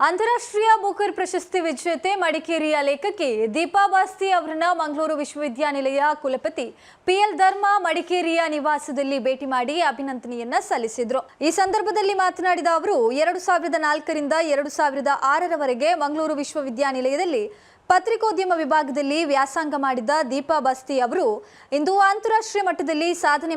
ಅಂತಾರಾಷ್ಟ್ರೀಯ ಬುಕರ್ ಪ್ರಶಸ್ತಿ ವಿಜೇತೆ ಮಡಿಕೇರಿಯ ಲೇಖಕಿ ದೀಪಾ ಬಾಸ್ತಿ ಅವರನ್ನ ಮಂಗಳೂರು ವಿಶ್ವವಿದ್ಯಾನಿಲಯ ಕುಲಪತಿ ಪಿಎಲ್ ಧರ್ಮ ಮಡಿಕೇರಿಯ ನಿವಾಸದಲ್ಲಿ ಭೇಟಿ ಮಾಡಿ ಅಭಿನಂದನೆಯನ್ನ ಸಲ್ಲಿಸಿದ್ರು. ಈ ಸಂದರ್ಭದಲ್ಲಿ ಮಾತನಾಡಿದ ಅವರು, ಎರಡು ಸಾವಿರದ ನಾಲ್ಕರಿಂದ ಎರಡು ಸಾವಿರದ ಆರರವರೆಗೆ ಮಂಗಳೂರು ವಿಶ್ವವಿದ್ಯಾನಿಲಯದಲ್ಲಿ ಪತ್ರಿಕೋದ್ಯಮ ವಿಭಾಗದಲ್ಲಿ ವ್ಯಾಸಂಗ ಮಾಡಿದ ದೀಪಾ ಬಾಸ್ತಿ ಅವರು, ಇಂದು ಅಂತಾರಾಷ್ಟ್ರೀಯ ಮಟ್ಟದಲ್ಲಿ ಸಾಧನೆ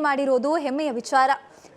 ಮಾಡಿರುವುದು ಹೆಮ್ಮೆಯ ವಿಚಾರ.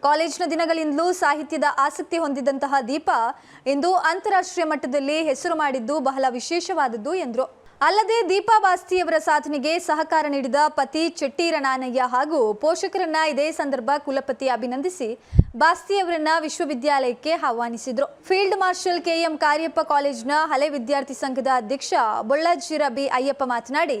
ಕಾಲೇಜಿನ ದಿನಗಳಿಂದಲೂ ಸಾಹಿತ್ಯದ ಆಸಕ್ತಿ ಹೊಂದಿದ್ದಂತಹ ದೀಪಾ ಇಂದು ಅಂತಾರಾಷ್ಟ್ರೀಯ ಮಟ್ಟದಲ್ಲಿ ಹೆಸರು ಮಾಡಿದ್ದು ಬಹಳ ವಿಶೇಷವಾದದ್ದು ಎಂದರು. ಅಲ್ಲದೆ ದೀಪಾ ಬಾಸ್ತಿಯವರ ಸಾಧನೆಗೆ ಸಹಕಾರ ನೀಡಿದ ಪತಿ ಚೆಟ್ಟೀರ ನಾನಯ್ಯ ಹಾಗೂ ಪೋಷಕರನ್ನ ಇದೇ ಸಂದರ್ಭ ಕುಲಪತಿ ಅಭಿನಂದಿಸಿ ಬಾಸ್ತಿಯವರನ್ನ ವಿಶ್ವವಿದ್ಯಾಲಯಕ್ಕೆ ಆಹ್ವಾನಿಸಿದ್ರು. ಫೀಲ್ಡ್ ಮಾರ್ಷಲ್ ಕೆಎಂ ಕಾರ್ಯಪ್ಪ ಕಾಲೇಜಿನ ಹಳೆ ವಿದ್ಯಾರ್ಥಿ ಸಂಘದ ಅಧ್ಯಕ್ಷ ಬೊಳ್ಳಾಜಿರ ಬಿ ಅಯ್ಯಪ್ಪ ಮಾತನಾಡಿ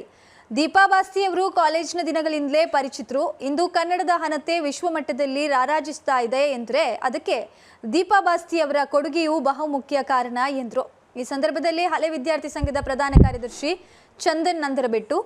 ದೀಪಾ ಬಾಸ್ತಿಯವರು ಕಾಲೇಜಿನ ದಿನಗಳಿಂದಲೇ ಪರಿಚಿತರು. ಇಂದು ಕನ್ನಡದ ಹಣತೆ ವಿಶ್ವಮಟ್ಟದಲ್ಲಿ ರಾರಾಜಿಸ್ತಾ ಇದೆ ಎಂದರೆ ಅದಕ್ಕೆ ದೀಪಾ ಬಾಸ್ತಿಯವರ ಕೊಡುಗೆಯು ಬಹುಮುಖ್ಯ ಕಾರಣ ಎಂದರು. ಈ ಸಂದರ್ಭದಲ್ಲಿ ಹಳೆ ವಿದ್ಯಾರ್ಥಿ ಸಂಘದ ಪ್ರಧಾನ ಕಾರ್ಯದರ್ಶಿ ಚಂದನ್ ನಂದರಬೆಟ್ಟು,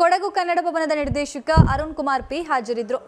ಕೊಡಗು ಕನ್ನಡ ಭವನದ ನಿರ್ದೇಶಕ ಅರುಣ್ ಕುಮಾರ್ ಪಿ ಹಾಜರಿದ್ದರು